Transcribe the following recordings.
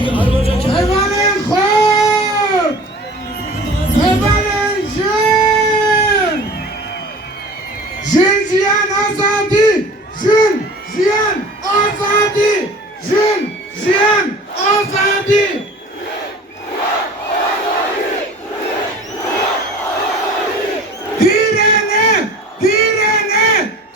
Thank you.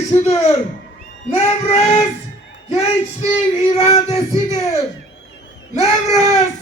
Yürüyüşüdür. Nevroz gençliğin iradesidir. Nevroz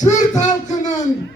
Kürt halkının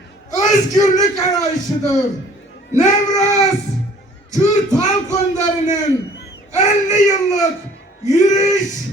özgürlük arayışıdır. Nevroz Kürt halk önderinin 50 yıllık yürüyüş,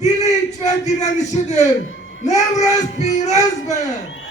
bilinç ve direnişidir. Nevroz Piroz be!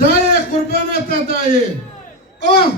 Dayı kurban et dayı. Oh!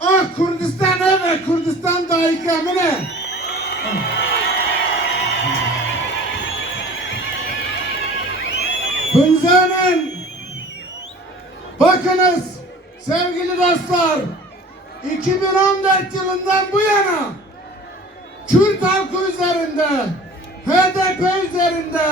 Oh Kürdistan evet Kürdistan dayı kamine. Fınzanın Bakınız sevgili dostlar 2014 yılından bu yana Kürt halkı üzerinde HDP üzerinde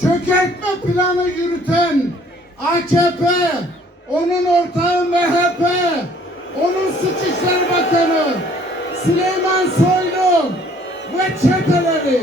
çökertme planı yürüten AKP, onun ortağı MHP, onun Suç İşleri Bakanı Süleyman Soylu ve çeteleri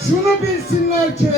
şunu bilsinler ki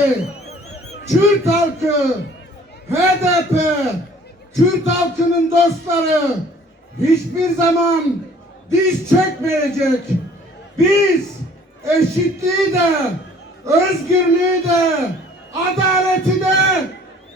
Kürt halkı, HDP, Kürt halkının dostları hiçbir zaman diz çökmeyecek. Biz eşitliği de, özgürlüğü de, adaleti de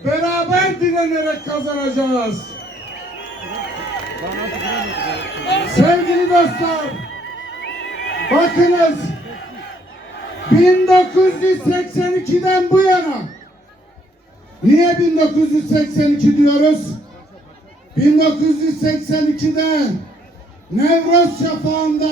beraber direnerek kazanacağız. Sevgili dostlar, bakınız 1982'den bu yana Niye 1982 diyoruz? 1982'de Nevroz şafağında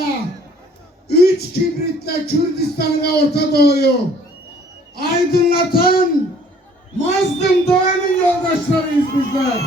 üç kibritle Kürdistan ve Orta Doğu'yu aydınlatan Mazlum Doğan'ın yoldaşlarıyız bizler.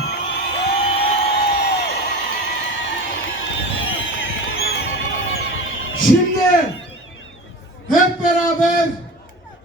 Şimdi hep beraber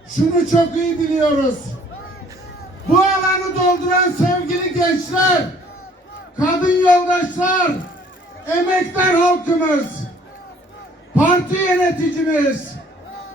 şunu çok iyi biliyoruz. Bu alanı dolduran sevgili gençler, kadın yoldaşlar, emektar halkımız, parti yöneticimiz,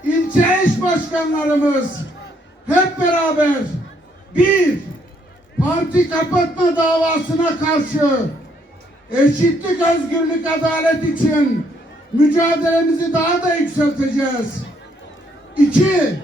ilçe eş başkanlarımız hep beraber bir parti kapatma davasına karşı eşitlik, özgürlük, adalet için mücadelemizi daha da yükselteceğiz. İki,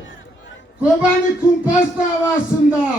Kobani kumpas davasında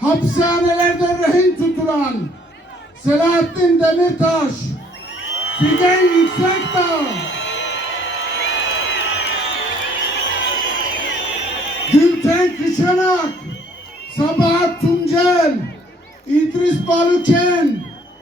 hapishanelerde rehin tutulan Selahattin Demirtaş, Figen Yüksekdağ, Ayten Kışanak, Sabahat Tuncel, İdris Baluken,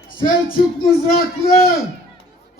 Selçuk Mızraklı,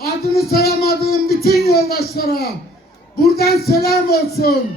adını sayamadığım bütün yoldaşlara buradan selam olsun.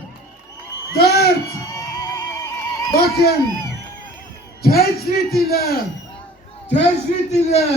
Dört, bakın tecrit ile, tecrit ile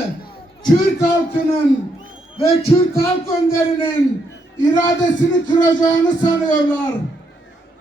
Kürt halkının ve Kürt halk önderinin iradesini kıracağını sanıyorlar.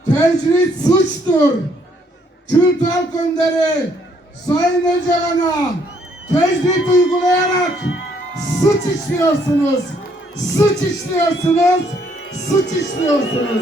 Tecrit suçtur. Kürt halk önderi Sayın Öcalan'a tecrit uygulayarak suç işliyorsunuz. Suç işliyorsunuz. Suç işliyorsunuz.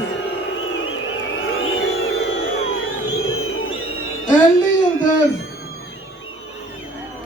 50 yıldır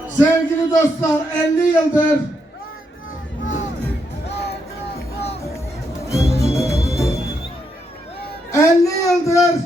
sevgili dostlar 50 yıldır ...50 yıldır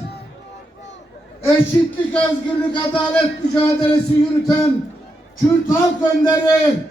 eşitlik, özgürlük, adalet mücadelesi yürüten Kürt halk önderi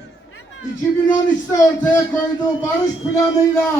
2013'te ortaya koyduğu barış planıyla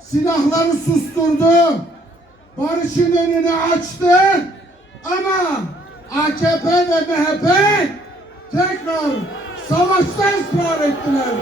silahları susturdu. Barışın önünü açtı ama AKP ve MHP tekrar savaşta ısrar ettiler.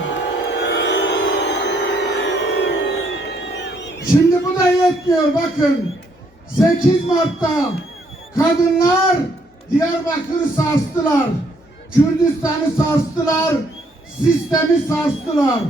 Da yetmiyor bakın. 8 Mart'ta kadınlar Diyarbakır'ı sarstılar. Kürdistan'ı sarstılar. Sistemi sarstılar.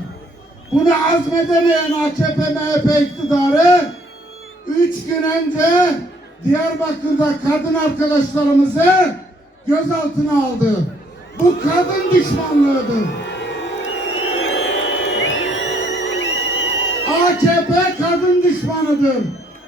Bunu azmedemeyen AKP MHP iktidarı üç gün önce Diyarbakır'da kadın arkadaşlarımızı gözaltına aldı. Bu kadın düşmanlığıdır. AKP kadın düşmanıdır.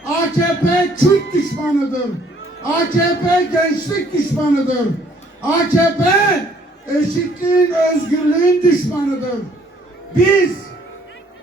AKP Kürt düşmanıdır. AKP gençlik düşmanıdır. AKP eşitliğin, özgürlüğün düşmanıdır. Biz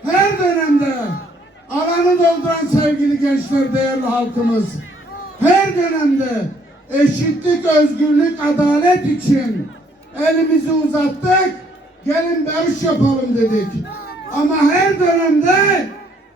her dönemde alanı dolduran sevgili gençler, değerli halkımız, her dönemde eşitlik, özgürlük, adalet için elimizi uzattık, gelin barış yapalım dedik. Ama her dönemde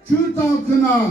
Kürt halkına,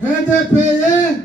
HDP'ye,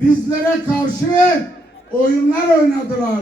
bizlere karşı oyunlar oynadılar.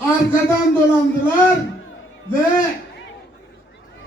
Arkadan dolandılar ve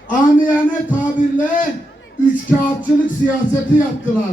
amiyane tabirle üçkağıtçılık siyaseti yaptılar.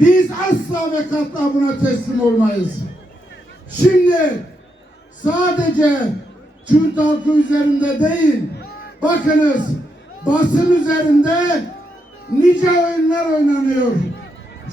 Biz asla ve katla buna teslim olmayız. Şimdi sadece Kürt halkı üzerinde değil, bakınız basın üzerinde nice oyunlar oynanıyor.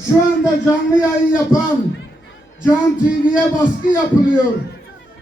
Şu anda canlı yayın yapan Can TV'ye baskı yapılıyor.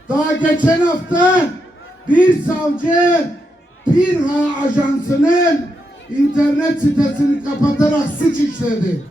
Daha geçen hafta bir savcı Pirha Ajansı'nın internet sitesini kapatarak suç işledi.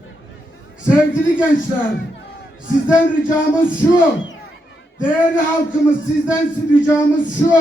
Sevgili gençler, sizden ricamız şu. Değerli halkımız sizden ricamız şu.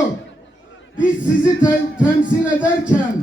Biz sizi te- temsil ederken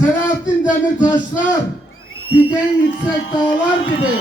Selahattin Demirtaşlar Figen Yüksek Dağlar gibi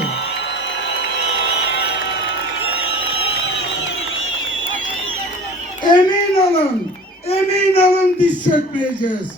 Emin olun, emin olun diz çökmeyeceğiz.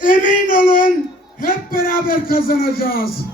Emin olun hep beraber kazanacağız.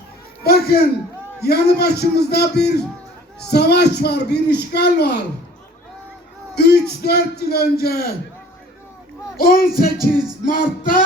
Bakın yanı başımızda bir savaş var, bir işgal var. 3-4 yıl önce 18 Mart'ta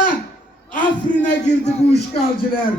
Afrin'e girdi bu işgalciler.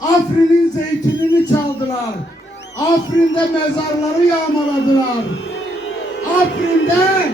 Afrin'in zeytinini çaldılar. Afrin'de mezarları yağmaladılar. Afrin'de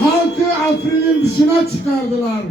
halkı Afrin'in dışına çıkardılar.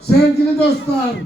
Sevgili dostlar,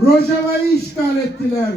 Rojava'yı işgal ettiler.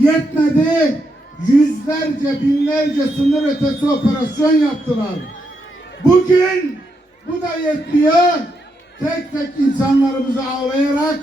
Yetmedi, yüzlerce, binlerce sınır ötesi operasyon yaptılar. Bugün bu da yetmiyor. Tek tek insanlarımızı ağlayarak,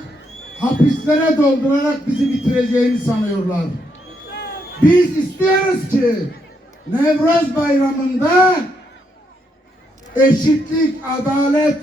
hapislere doldurarak bizi bitireceğini sanıyorlar. Biz istiyoruz ki Nevruz Bayramı'nda eşitlik, adalet,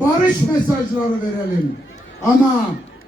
barış mesajları verelim. Ama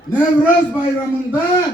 Nevruz Bayramı'nda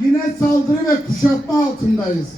yine saldırı ve kuşatma altındayız.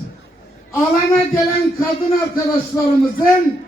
Alana gelen kadın arkadaşlarımızın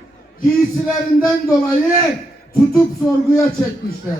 giysilerinden dolayı tutup sorguya çekmişler.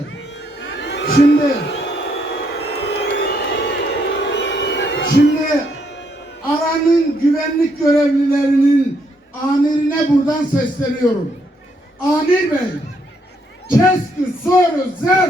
Şimdi Şimdi alanın güvenlik görevlilerinin amirine buradan sesleniyorum. Amir Bey, keskü, soru, zer,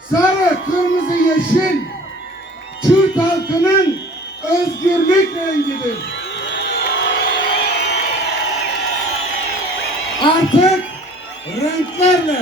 sarı, kırmızı, yeşil, Kürt halkının özgürlük rengidir. Artık renklerle,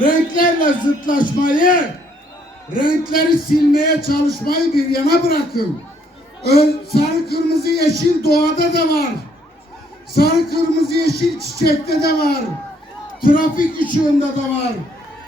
renklerle zıtlaşmayı, renkleri silmeye çalışmayı bir yana bırakın. Ö- Sarı, kırmızı, yeşil doğada da var. Sarı, kırmızı, yeşil çiçekte de var. Trafik ışığında da var.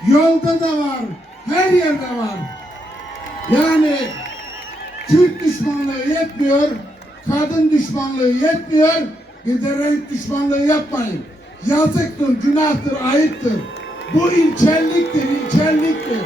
Yolda da var. Her yerde var. Yani Türk düşmanlığı yetmiyor, kadın düşmanlığı yetmiyor, bir de renk düşmanlığı yapmayın. Yazıktır, günahtır, ayıptır. Bu ilkelliktir, ilkelliktir.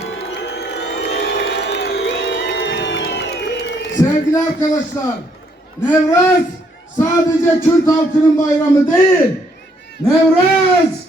Sevgili arkadaşlar, Nevruz sadece Kürt halkının bayramı değil. Nevruz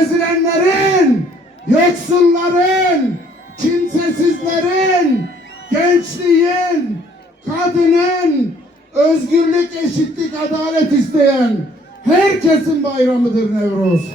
ezilenlerin, yoksulların, kimsesizlerin, gençliğin, kadının, özgürlük, eşitlik, adalet isteyen herkesin bayramıdır Nevruz.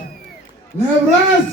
Nevruz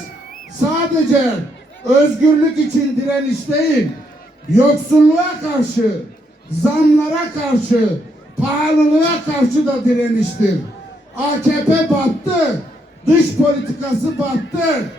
sadece özgürlük için direniş değil, yoksulluğa karşı, zamlara karşı, pahalılığa karşı da direniştir. AKP battı, dış politikası battı,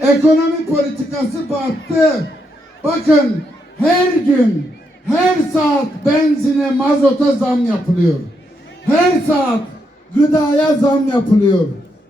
ekonomi politikası battı. Bakın her gün, her saat benzine, mazota zam yapılıyor. Her saat gıdaya zam yapılıyor.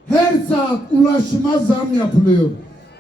Her saat ulaşıma zam yapılıyor.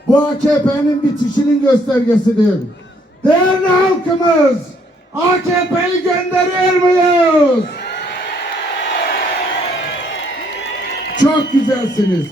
Bu AKP'nin bitişinin göstergesidir. Değerli halkımız, AKP'yi gönderiyor muyuz? Çok güzelsiniz.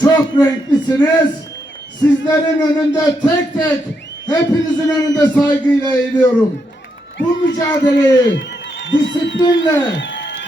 Çok renklisiniz. Sizlerin önünde tek tek hepinizin önünde saygıyla eğiliyorum. Bu mücadeleyi disiplinle,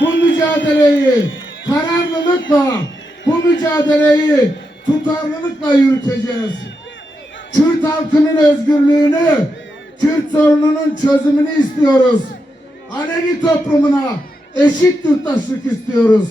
bu mücadeleyi kararlılıkla, bu mücadeleyi tutarlılıkla yürüteceğiz. Kürt halkının özgürlüğünü, Kürt sorununun çözümünü istiyoruz. Alevi toplumuna eşit yurttaşlık istiyoruz.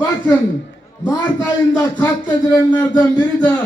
Bakın Mart ayında katledilenlerden biri de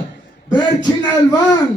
Berkin Elvan.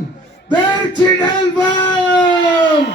Berkin Elvan!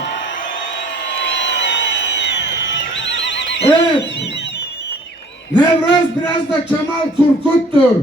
Nevruz biraz da Kemal Turkut'tur.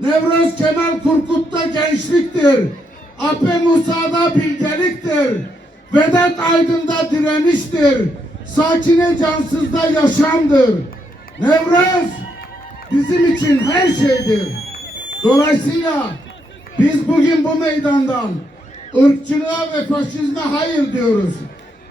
Nevruz Kemal Kurkut'ta gençliktir. Ape Musa'da bilgeliktir. Vedat Aydın'da direniştir. Sakine Cansız'da yaşamdır. Nevruz bizim için her şeydir. Dolayısıyla biz bugün bu meydandan ırkçılığa ve faşizme hayır diyoruz.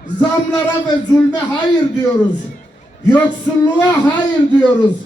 Zamlara ve zulme hayır diyoruz. Yoksulluğa hayır diyoruz.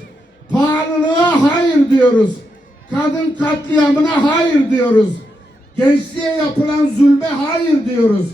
Pahalılığa hayır diyoruz. Kadın katliamına hayır diyoruz. Gençliğe yapılan zulme hayır diyoruz.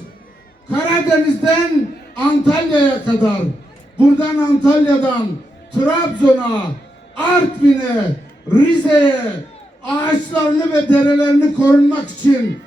Karadeniz'den Antalya'ya kadar, buradan Antalya'dan Trabzon'a, Artvin'e, Rize'ye ağaçlarını ve derelerini korunmak için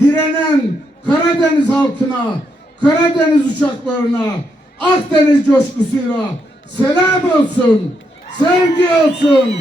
direnen Karadeniz halkına, Karadeniz uçaklarına, Akdeniz coşkusuyla selam olsun, sevgi olsun,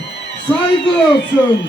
saygı olsun.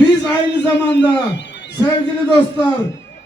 Biz aynı zamanda sevgili dostlar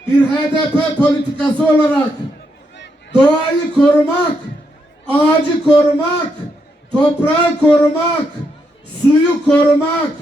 bir HDP politikası olarak doğayı korumak, ağacı korumak, toprağı korumak, suyu korumak,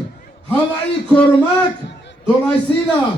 havayı korumak, dolayısıyla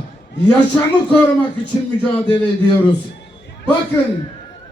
yaşamı korumak için mücadele ediyoruz. Bakın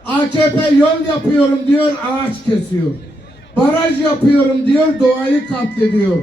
AKP yol yapıyorum diyor, ağaç kesiyor. Baraj yapıyorum diyor, doğayı katlediyor.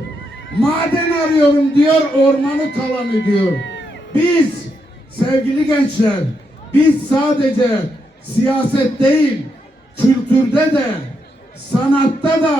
Maden arıyorum diyor, ormanı talan ediyor. Biz sevgili gençler, biz sadece siyaset değil, kültürde de, sanatta da,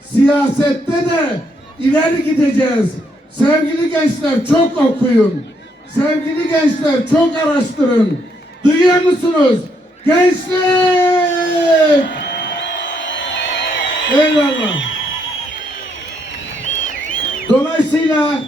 siyasette de ileri gideceğiz. Sevgili gençler çok okuyun. Sevgili gençler çok araştırın. Duyuyor musunuz? Gençlik! Eyvallah. Dolayısıyla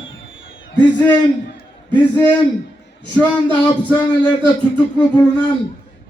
bizim bizim şu anda hapishanelerde tutuklu bulunan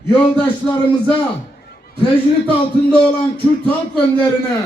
yoldaşlarımıza tecrit altında olan Kürt halk önlerine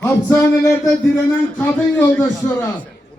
hapishanelerde direnen kadın yoldaşlara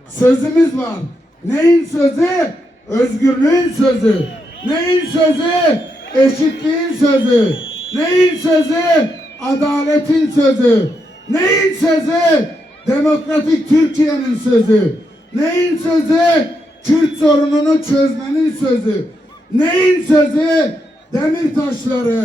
sözümüz var. Neyin sözü? Özgürlüğün sözü. Neyin sözü? Eşitliğin sözü. Neyin sözü? Adaletin sözü. Neyin sözü? Demokratik Türkiye'nin sözü. Neyin sözü? Kürt sorununu çözmenin sözü. Neyin sözü? Demirtaşları,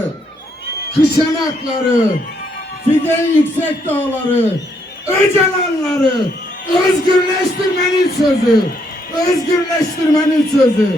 Kışanakları, Figen Yüksek Dağları, Öcalanları özgürleştirmenin sözü. Özgürleştirmenin sözü.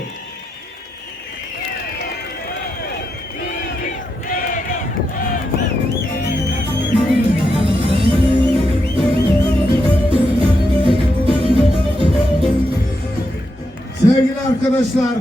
Sevgili arkadaşlar,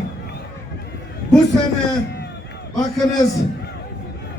bu sene bakınız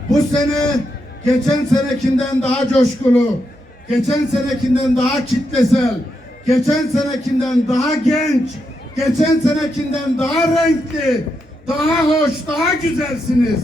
bu sene geçen senekinden daha coşkulu, geçen senekinden daha kitlesel, geçen senekinden daha genç, geçen senekinden daha renkli, daha hoş, daha güzelsiniz.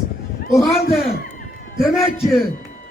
O halde demek ki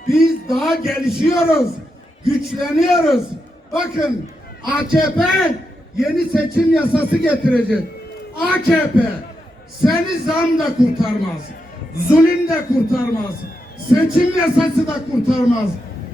biz daha gelişiyoruz, güçleniyoruz. Bakın AKP yeni seçim yasası getirecek. AKP seni zam da kurtarmaz. Zulüm de kurtarmaz. Seçim yasası da kurtarmaz.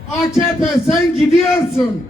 AKP sen gidiyorsun.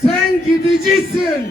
Sen gidicisin.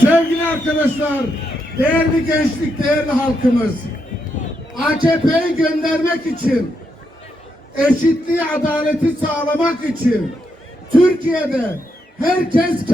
Sevgili arkadaşlar, değerli gençlik, değerli halkımız. AKP'yi göndermek için, eşitliği, adaleti sağlamak için Türkiye'de herkes